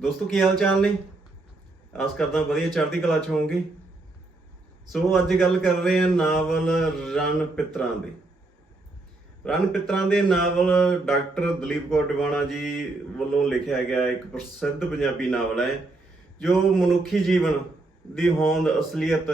ਦੋਸਤੋ, ਕੀ ਹਾਲ ਚਾਲ ਨੇ? ਆਸ ਕਰਦਾ ਵਧੀਆ ਚੜ੍ਹਦੀ ਕਲਾ ਚ ਹੋਵੋਗੇ। ਸੋ, ਅੱਜ ਗੱਲ ਕਰ ਰਹੇ ਹਾਂ ਨਾਵਲ ਰਣ ਪਿੱਤਰਾਂ ਦੇ। ਰਣ ਪਿੱਤਰਾਂ ਦੇ ਨਾਵਲ ਡਾਕਟਰ ਦਲੀਪ ਕੌਰ ਟਿਵਾਣਾ ਜੀ ਵੱਲੋਂ ਲਿਖਿਆ ਗਿਆ ਇੱਕ ਪ੍ਰਸਿੱਧ ਪੰਜਾਬੀ ਨਾਵਲ ਹੈ, ਜੋ ਮਨੁੱਖੀ ਜੀਵਨ ਦੀ ਹੋਂਦ, ਅਸਲੀਅਤ,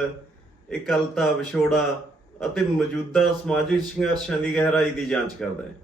ਇਕਲਤਾ, ਵਿਛੋੜਾ ਅਤੇ ਮੌਜੂਦਾ ਸਮਾਜਿਕ ਸੰਘਰਸ਼ਾਂ ਦੀ ਗਹਿਰਾਈ ਦੀ ਜਾਂਚ ਕਰਦਾ ਹੈ।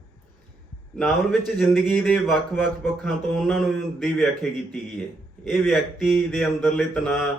ਨਾਵਲ ਵਿੱਚ ਜ਼ਿੰਦਗੀ ਦੇ ਵੱਖ-ਵੱਖ ਪੱਖਾਂ ਤੋਂ ਉਹਨਾਂ ਨੂੰ ਦੀ ਵਿਆਖਿਆ ਕੀਤੀ ਗਈ ਹੈ। ਇਹ ਵਿਅਕਤੀ ਦੇ ਅੰਦਰਲੇ ਤਣਾਅ,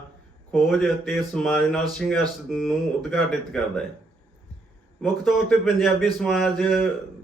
ਖੋਜ ਅਤੇ ਸਮਾਜ ਨਾਲ ਸੰਘਰਸ਼ ਨੂੰ ਉਦਘਾਟਿਤ ਕਰਦਾ ਹੈ। ਮੁੱਖ ਤੌਰ ਤੇ ਪੰਜਾਬੀ ਸਮਾਜ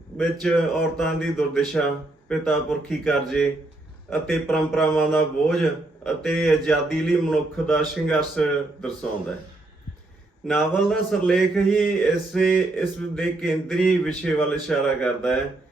ਵਿੱਚ ਔਰਤਾਂ ਦੀ ਦੁਰਦਸ਼ਾ, ਪਿਤਾ ਪੁਰਖੀ ਕਰਜ਼ੇ ਅਤੇ ਪਰੰਪਰਾਵਾਂ ਦਾ ਬੋਝ ਅਤੇ ਆਜ਼ਾਦੀ ਲਈ ਮਨੁੱਖ ਦਾ ਸੰਘਰਸ਼ ਦਰਸਾਉਂਦਾ ਹੈ। ਨਾਵਲ ਦਾ ਸਰਲੇਖ ਹੀ ਇਸੇ, ਇਸ ਦੇ ਕੇਂਦਰੀ ਵਿਸ਼ੇ ਵੱਲ ਇਸ਼ਾਰਾ ਕਰਦਾ ਹੈ।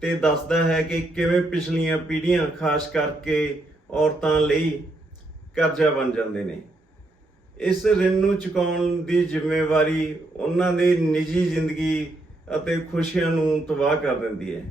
ਤੇ ਦੱਸਦਾ ਹੈ ਕਿ ਕਿਵੇਂ ਪਿਛਲੀਆਂ ਪੀੜ੍ਹੀਆਂ ਖਾਸ ਕਰਕੇ ਔਰਤਾਂ ਲਈ ਕਰਜ਼ਾ ਬਣ ਜਾਂਦੇ ਨੇ। ਇਸ ਰਿਣ ਨੂੰ ਚੁਕਾਉਣ ਦੀ ਜ਼ਿੰਮੇਵਾਰੀ ਉਹਨਾਂ ਦੀ ਨਿੱਜੀ ਜ਼ਿੰਦਗੀ ਅਤੇ ਖੁਸ਼ੀਆਂ ਨੂੰ ਤਬਾਹ ਕਰ ਦਿੰਦੀ ਹੈ।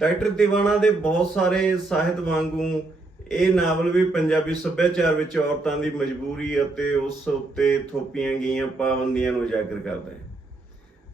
ਡਾਕਟਰ ਦੀਵਾਨਾ ਦੇ ਬਹੁਤ ਸਾਰੇ ਸਾਹਿਤ ਵਾਂਗੂ ਇਹ ਨਾਵਲ ਵੀ ਪੰਜਾਬੀ ਸੱਭਿਆਚਾਰ ਵਿੱਚ ਔਰਤਾਂ ਦੀ ਮਜਬੂਰੀ ਅਤੇ ਉਸ ਉੱਤੇ ਥੋਪੀਆਂ ਗਈਆਂ ਪਾਬੰਦੀਆਂ ਨੂੰ ਉਜਾਗਰ ਕਰਦਾ ਹੈ।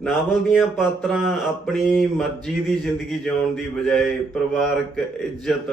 ਨਾਵਲ ਦੀਆਂ ਪਾਤਰਾਂ ਆਪਣੀ ਮਰਜ਼ੀ ਦੀ ਜ਼ਿੰਦਗੀ ਜਿਉਣ ਦੀ ਬਜਾਏ ਪਰਿਵਾਰਕ ਇੱਜ਼ਤ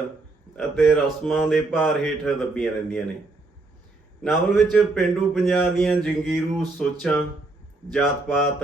ਅਤੇ ਰਸਮਾਂ ਦੇ ਭਾਰ ਹੇਠ ਦੱਬੀਆਂ ਰਹਿੰਦੀਆਂ ਨੇ। ਨਾਵਲ ਵਿੱਚ ਪਿੰਡੂ ਪੰਜਾਬ ਦੀਆਂ ਜੰਗੀਰੂ ਸੋਚਾਂ, ਜਾਤ-ਪਾਤ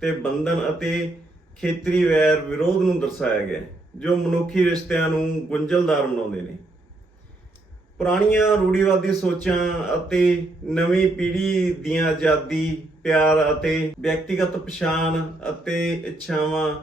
ਤੇ ਬੰਧਨ ਅਤੇ ਖੇਤਰੀ ਵੈਰ ਵਿਰੋਧ ਨੂੰ ਦਰਸਾਇਆ ਗਿਆ ਜੋ ਮਨੁੱਖੀ ਰਿਸ਼ਤਿਆਂ ਨੂੰ ਗੁੰਝਲਦਾਰ ਬਣਾਉਂਦੇ ਨੇ। ਪੁਰਾਣੀਆਂ ਰੂੜੀਵਾਦੀ ਸੋਚਾਂ ਅਤੇ ਨਵੀਂ ਪੀੜ੍ਹੀ ਦੀਆਂ ਆਜ਼ਾਦੀ, ਪਿਆਰ ਅਤੇ ਵਿਅਕਤੀਗਤ ਪਛਾਣ ਅਤੇ ਇੱਛਾਵਾਂ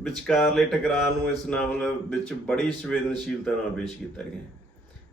ਵਿਚਕਾਰਲੇ ਟਕਰਾਅ ਨੂੰ ਇਸ ਨਾਵਲ ਵਿੱਚ ਬੜੀ ਸੰਵੇਦਨਸ਼ੀਲਤਾ ਨਾਲ ਪੇਸ਼ ਕੀਤਾ ਗਿਆ ਹੈ।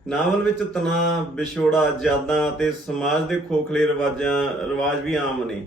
ਨਾਵਲ ਵਿੱਚ ਤਣਾਅ, ਵਿਛੋੜਾ ਯਾਦਾਂ ਅਤੇ ਸਮਾਜ ਦੇ ਖੋਖਲੇ ਰਿਵਾਜਾਂ, ਰਿਵਾਜ ਵੀ ਆਮ ਨੇ,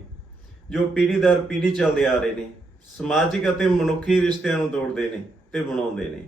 ਜੋ ਪੀੜ੍ਹੀ ਦਰ ਪੀੜ੍ਹੀ ਚੱਲਦੇ ਆ ਰਹੇ ਨੇ, ਸਮਾਜਿਕ ਅਤੇ ਮਨੁੱਖੀ ਰਿਸ਼ਤਿਆਂ ਨੂੰ ਤੋੜਦੇ ਨੇ ਤੇ ਬਣਾਉਂਦੇ ਨੇ।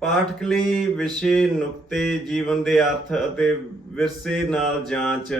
ਪਾਠਕ ਲਈ ਵਿਸ਼ੇ ਨੁਕਤੇ ਜੀਵਨ ਦੇ ਅਰਥ ਅਤੇ ਵਿਰਸੇ ਨਾਲ ਜਾਂਚ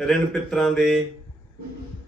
ਰਿਣ ਪਿੱਤਰਾਂ ਦੇ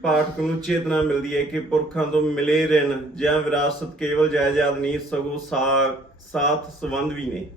ਪਾਠਕ ਨੂੰ ਚੇਤਨਾ ਮਿਲਦੀ ਹੈ ਕਿ ਪੁਰਖਾਂ ਤੋਂ ਮਿਲੇ ਰਿਣ ਜਾਂ ਵਿਰਾਸਤ ਕੇਵਲ ਜਾਇਦਾਦ ਨਹੀਂ, ਸਗੋਂ ਸਾਥ ਸੰਬੰਧ ਵੀ ਨੇ।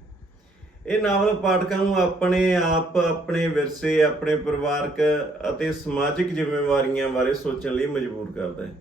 ਇਹ ਨਾਵਲ ਪਾਠਕਾਂ ਨੂੰ ਆਪਣੇ ਆਪ, ਆਪਣੇ ਵਿਰਸੇ, ਆਪਣੇ ਪਰਿਵਾਰਕ ਅਤੇ ਸਮਾਜਿਕ ਜ਼ਿੰਮੇਵਾਰੀਆਂ ਬਾਰੇ ਸੋਚਣ ਲਈ ਮਜਬੂਰ ਕਰਦਾ ਹੈ।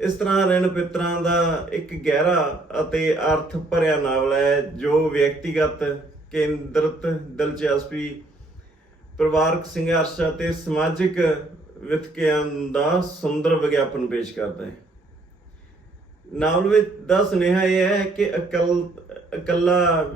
ਇਸ ਤਰ੍ਹਾਂ ਰਣ ਪਿੱਤਰਾਂ ਦਾ ਇੱਕ ਗਹਿਰਾ ਅਤੇ ਅਰਥ ਭਰਿਆ ਨਾਵਲ ਹੈ, ਜੋ ਵਿਅਕਤੀਗਤ, ਕੇਂਦਰਿਤ, ਦਿਲਚਸਪੀ, ਪਰਿਵਾਰਕ ਸੰਘਰਸ਼ ਅਤੇ ਸਮਾਜਿਕ ਵਿਤਕਿਆਂ ਦਾ ਸੁੰਦਰ ਵਿਗਿਆਪਨ ਪੇਸ਼ ਕਰਦਾ ਹੈ। ਨਾਵਲ ਵਿੱਚ ਦਾ ਸੁਨੇਹਾ ਇਹ ਹੈ ਕਿ ਅਕਲ ਇਕੱਲਾ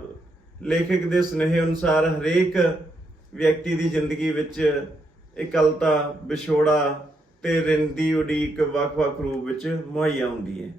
ਲੇਖਕ ਦੇ ਸੁਨੇਹੇ ਅਨੁਸਾਰ ਹਰੇਕ ਵਿਅਕਤੀ ਦੀ ਜ਼ਿੰਦਗੀ ਵਿੱਚ ਇਕਲਤਾ, ਵਿਛੋੜਾ ਤੇ ਦੀ ਉਡੀਕ ਵੱਖ-ਵੱਖ ਰੂਪ ਵਿੱਚ ਮੁਹੱਈਆ ਹੁੰਦੀ ਹੈ।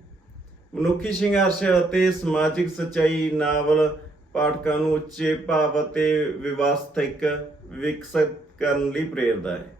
ਮਨੁੱਖੀ ਸੰਘਰਸ਼ ਅਤੇ ਸਮਾਜਿਕ ਸੱਚਾਈ ਨਾਵਲ ਪਾਠਕਾਂ ਨੂੰ ਉੱਚੇ ਭਾਵ ਅਤੇ ਵਿਵਸਥਿਕ ਵਿਕਸਿਤ ਕਰਨ ਲਈ ਪ੍ਰੇਰਦਾ ਹੈ।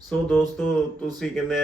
ਸੋ ਦੋਸਤੋ, ਤੁਸੀਂ ਕਹਿੰਦੇ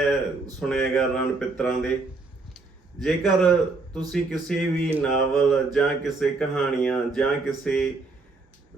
ਸੁਣਿਆਗਾ ਰਣ ਪਿੱਤਰਾਂ ਦੇ? ਜੇਕਰ ਤੁਸੀਂ ਕਿਸੇ ਵੀ ਨਾਵਲ ਜਾਂ ਕਿਸੇ ਕਹਾਣੀਆਂ ਜਾਂ ਕਿਸੇ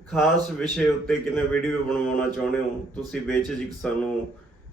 ਖਾਸ ਵਿਸ਼ੇ ਉੱਤੇ ਕਿਨੇ ਵੀਡੀਓ ਬਣਵਾਉਣਾ ਚਾਹੁੰਦੇ ਹੋ, ਤੁਸੀਂ ਬੇਝਿਜਕ ਸਾਨੂੰ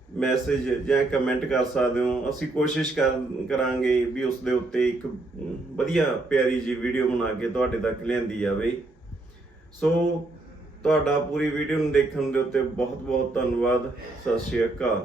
ਮੈਸੇਜ ਜਾਂ ਕਮੈਂਟ ਕਰ ਸਕਦੇ ਹੋ। ਅਸੀਂ ਕੋਸ਼ਿਸ਼ ਕਰ- ਕਰਾਂਗੇ ਵੀ ਉਸ ਦੇ ਉੱਤੇ ਇੱਕ ਵਧੀਆ ਪਿਆਰੀ ਜੀ ਵੀਡੀਓ ਬਣਾ ਕੇ ਤੁਹਾਡੇ ਤੱਕ ਲਿਆਂਦੀ ਜਾਵੇ। ਸੋ ਤੁਹਾਡਾ ਪੂਰੀ ਵੀਡੀਓ ਨੂੰ ਦੇਖਣ ਦੇ ਉੱਤੇ ਬਹੁਤ ਬਹੁਤ ਧੰਨਵਾਦ। ਸਤਿ ਸ਼੍ਰੀ ਅਕਾਲ।